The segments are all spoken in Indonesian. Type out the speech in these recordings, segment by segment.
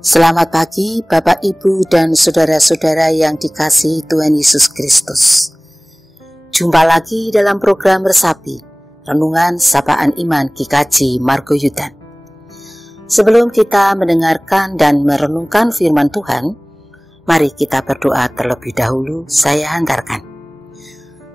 Selamat pagi Bapak Ibu dan saudara-saudara yang dikasihi Tuhan Yesus Kristus. Jumpa lagi dalam program Resapi, Renungan Sapaan Iman GKJ Margo Yudan. Sebelum kita mendengarkan dan merenungkan firman Tuhan, mari kita berdoa terlebih dahulu saya hantarkan.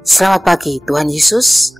Selamat pagi Tuhan Yesus,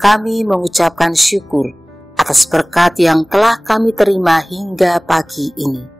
kami mengucapkan syukur atas berkat yang telah kami terima hingga pagi ini.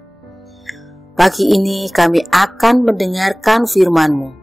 Pagi ini kami akan mendengarkan firman-Mu.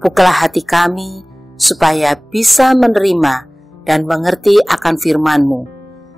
Bukalah hati kami supaya bisa menerima dan mengerti akan firman-Mu,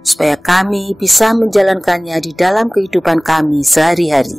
supaya kami bisa menjalankannya di dalam kehidupan kami sehari-hari.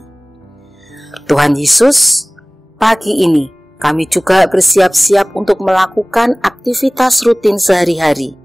Tuhan Yesus, pagi ini kami juga bersiap-siap untuk melakukan aktivitas rutin sehari-hari.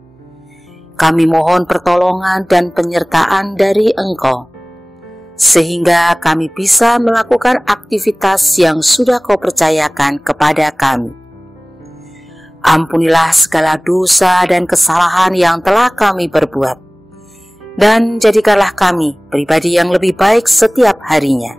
Kami mohon pertolongan dan penyertaan dari Engkau sehingga kami bisa melakukan aktivitas yang sudah kau percayakan kepada kami. Ampunilah segala dosa dan kesalahan yang telah kami perbuat, dan jadikanlah kami pribadi yang lebih baik setiap harinya.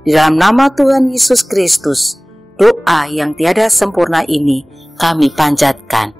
Di dalam nama Tuhan Yesus Kristus, doa yang tiada sempurna ini kami panjatkan.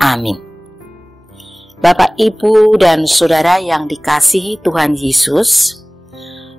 Amin. Bapak, Ibu, dan Saudara yang dikasihi Tuhan Yesus,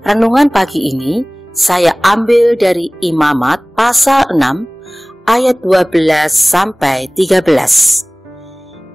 Renungan pagi ini saya ambil dari Imamat pasal 6 ayat 12 sampai 13.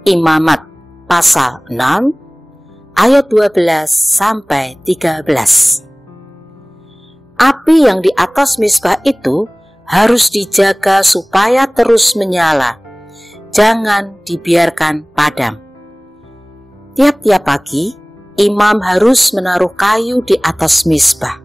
Imamat pasal 6 ayat 12 sampai 13. Api yang di atas misbah itu harus dijaga supaya terus menyala. Jangan dibiarkan padam. Tiap-tiap pagi, imam harus menaruh kayu di atas misbah,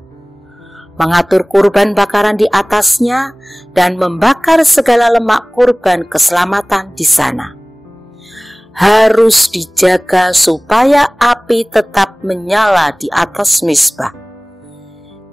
mengatur kurban bakaran di atasnya, dan membakar segala lemak kurban keselamatan di sana. Harus dijaga supaya api tetap menyala di atas misbah.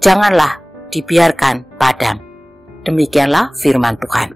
Janganlah dibiarkan padam. Demikianlah firman Tuhan.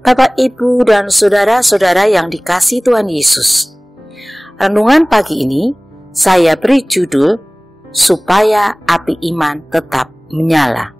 Bapak, Ibu, dan saudara-saudara yang dikasih Tuhan Yesus, renungan pagi ini saya beri judul supaya api iman tetap menyala.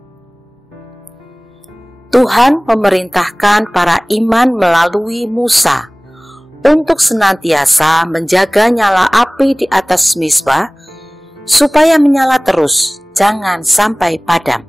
Tuhan memerintahkan para iman melalui Musa untuk senantiasa menjaga nyala api di atas misbah supaya menyala terus, jangan sampai padam.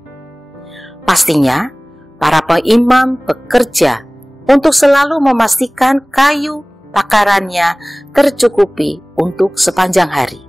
Pastinya, para peimam bekerja untuk selalu memastikan kayu takarannya tercukupi untuk sepanjang hari.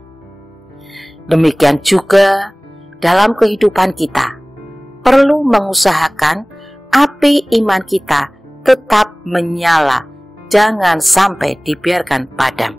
Demikian juga dalam kehidupan kita, perlu mengusahakan api iman kita tetap menyala, jangan sampai dibiarkan padam.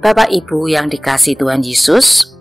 Bapak Ibu yang dikasih Tuhan Yesus,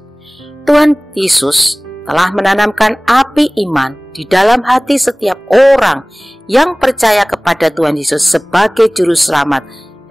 Tuhan Yesus telah menanamkan api iman di dalam hati setiap orang yang percaya kepada Tuhan Yesus sebagai juru selamat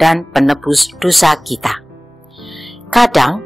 dan penebus dosa kita. Kadang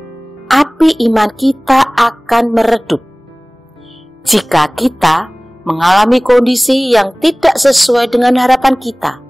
api iman kita akan meredup jika kita mengalami kondisi yang tidak sesuai dengan harapan kita.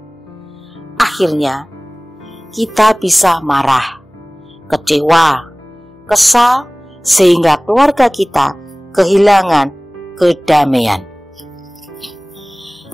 Akhirnya, kita bisa marah, kecewa, kesal, sehingga keluarga kita kehilangan kedamaian.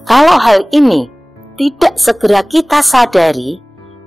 Kalau hal ini tidak segera kita sadari,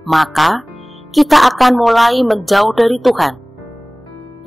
maka kita akan mulai menjauh dari Tuhan.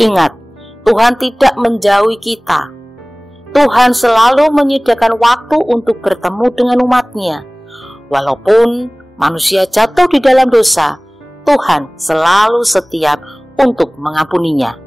Ingat, Tuhan tidak menjauhi kita. Tuhan selalu menyediakan waktu untuk bertemu dengan umatnya. Walaupun manusia jatuh di dalam dosa, Tuhan selalu setiap untuk mengampuninya.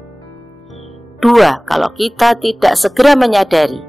Dua, kalau kita tidak segera menyadari,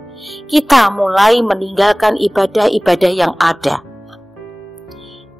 kita mulai meninggalkan ibadah-ibadah yang ada.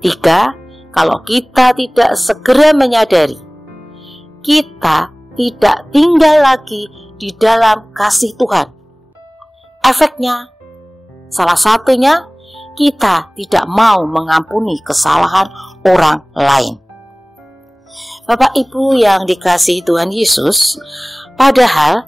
Tiga, kalau kita tidak segera menyadari, kita tidak tinggal lagi di dalam kasih Tuhan. Efeknya, salah satunya kita tidak mau mengampuni kesalahan orang lain. Bapak Ibu yang dikasihi Tuhan Yesus, padahal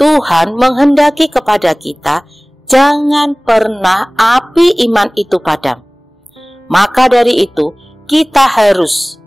Tuhan menghendaki kepada kita jangan pernah api iman itu padam. Maka dari itu, kita harus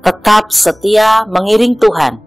tetap setia mengiring Tuhan.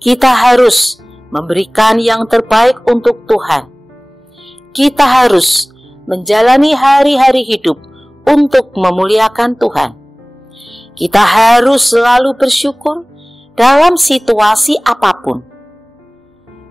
Kita harus memberikan yang terbaik untuk Tuhan. Kita harus menjalani hari-hari hidup untuk memuliakan Tuhan. Kita harus selalu bersyukur dalam situasi apa pun.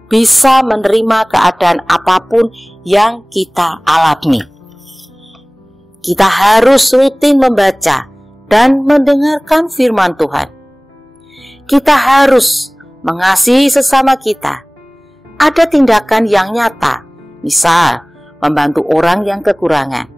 Bisa menerima keadaan apa pun yang kita alami. Kita harus rutin membaca dan mendengarkan firman Tuhan. Kita harus mengasihi sesama kita. Ada tindakan yang nyata, misal membantu orang yang kekurangan.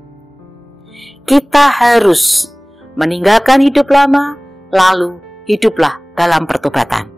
Kita harus meninggalkan hidup lama, lalu hiduplah dalam pertobatan.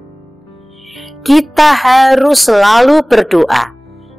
Kita harus selalu berdoa,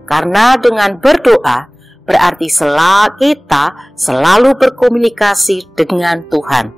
karena dengan berdoa berarti selalu kita selalu berkomunikasi dengan Tuhan.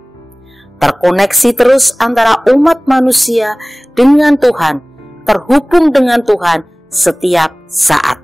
Terkoneksi terus antara umat manusia dengan Tuhan, terhubung dengan Tuhan setiap saat.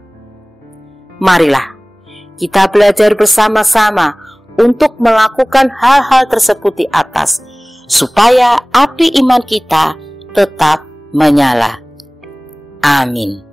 Marilah kita belajar bersama-sama untuk melakukan hal-hal tersebut di atas, supaya api iman kita tetap menyala. Amin.